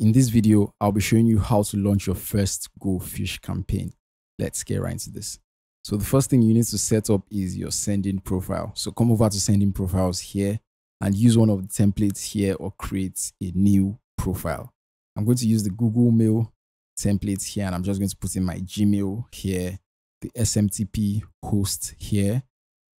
In this video, I'll be showing you how to launch your first Go Fish campaign. Let's get right into this. So the first thing you need to set up is your sending profile. So come over to sending profiles here and use one of the templates here or create a new profile. I'm going to use the Google Mail template here and I'm just going to put in my Gmail here, the SMTP host here,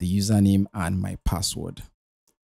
the username and my password.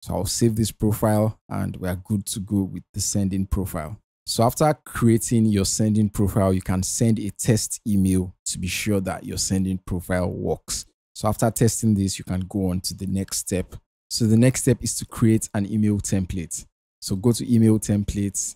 So I'll save this profile and we're good to go with the sending profile. So after creating your sending profile, you can send a test email to be sure that your sending profile works. So after testing this, you can go on to the next step. So the next step is to create an email template. So go to email templates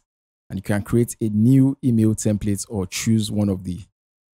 and you can create a new email template or choose one of the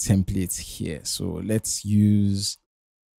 templates here. So let's use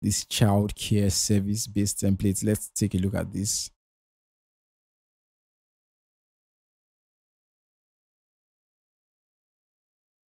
this child care service based template. Let's take a look at this.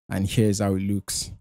And here's how it looks.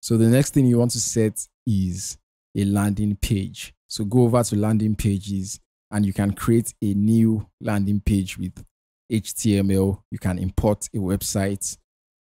So the next thing you want to set is a landing page. So go over to landing pages and you can create a new landing page with HTML. You can import a website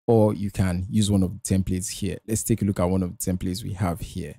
or you can use one of the templates here. Let's take a look at one of the templates we have here.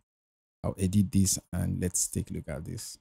I'll edit this and let's take a look at this.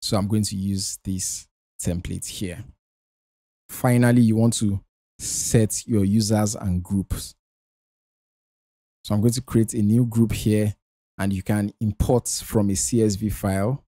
So I'm going to use this template here. Finally, you want to set your users and groups. So I'm going to create a new group here and you can import from a CSV file.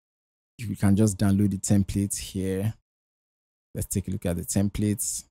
You can just download the template here. Let's take a look at the templates.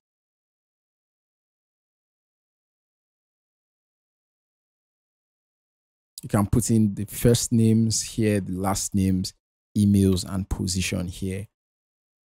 You can put in the first names here, the last names, emails, and position here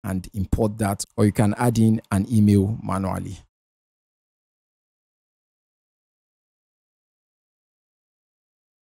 and import that, or you can add in an email manually.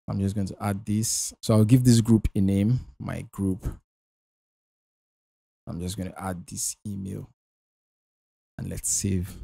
I'm just going to add this. So I'll give this group a name, my group. I'm just going to add this email and let's save.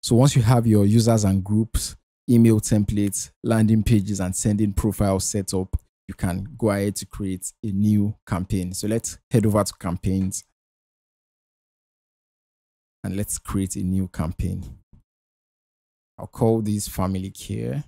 So once you have your users and groups, email templates, landing pages, and sending profiles set up, you can go ahead to create a new campaign. So let's head over to campaigns and let's create a new campaign. I'll call this family care.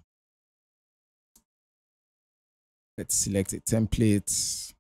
Let's select a template,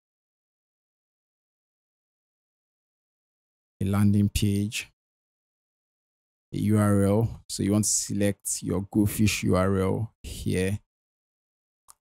a landing page, a URL. So you want to select your GoFish URL here.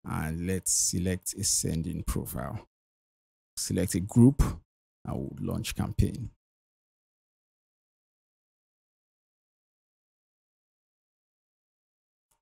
And let's select a sending profile. Select a group and we'll launch campaign.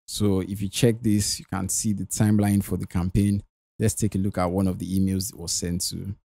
So if you check this, you can see the timeline for the campaign let's take a look at one of the emails it was sent to.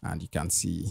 And you can see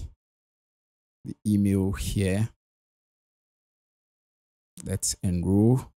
the email here. Let's enroll.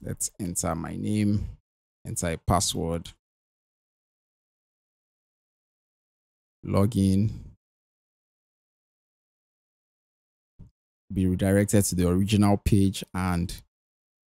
Let's enter my name, enter a password, login, be redirected to the original page and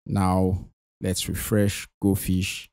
now let's refresh GoFish.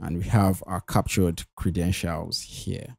And we have our captured credentials here.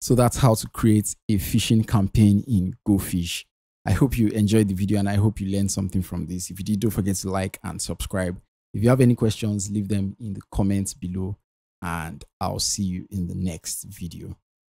So that's how to create a phishing campaign in GoFish. I hope you enjoyed the video and I hope you learned something from this. If you did, don't forget to like and subscribe. If you have any questions, leave them in the comments below and I'll see you in the next video.